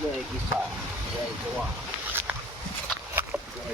જય કિસાન જય જવાન જય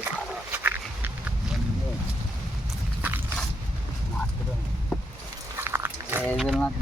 ભારત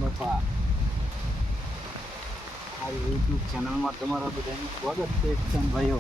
યુટ્યુબ ચેનલમાં તમારા બધાનું સ્વાગત છે કિસાન ભાઈઓ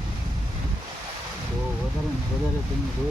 તો વધારે વધારે તમે જો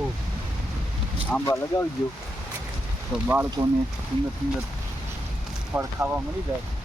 આંબા લગાવજો તો બાળકોને સુંદર સુંદર ફળ ખાવા મળી જાય.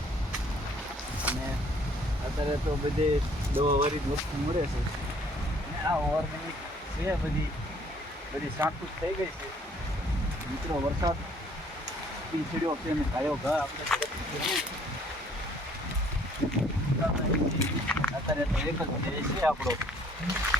અત્યારે તો બધે દવાવાળી જ વસ્તુ મળે છે. અને આ ઓર્ગેનિક છે, બધી બધી સાકૂત થઈ ગઈ છે. મિત્રો, વરસાદ બી છેડ્યો છે અને કાયો ઘા આપણે અત્યારે તો એક જ ધ્યેય છે આપણો.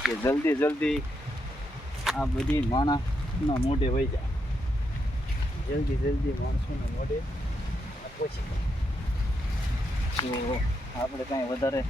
કે જલ્દી જલ્દી આ બધી માણસના મોઢે વહી જાય. જલ્દી જલ્દી માણસોના મોઢે પહોંચી જાય. તો આપણે કાંઈ વધારે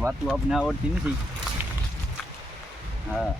વાતો આપણે આવડતી નથી. હા.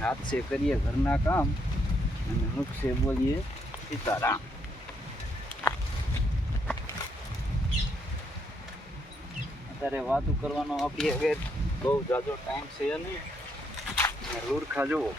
હાથ છે કરીએ ઘરના કામ અને મુખ છે બોલીએ સીતારામ. અત્યારે વાતો કરવાનો આપણી હવે બહુ જાજો ટાઈમ છે નહીં લુરખા જુઓ.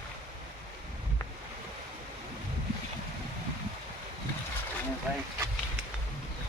ભાઈ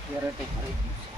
અત્યારે તો ભરાઈ ગયું છે.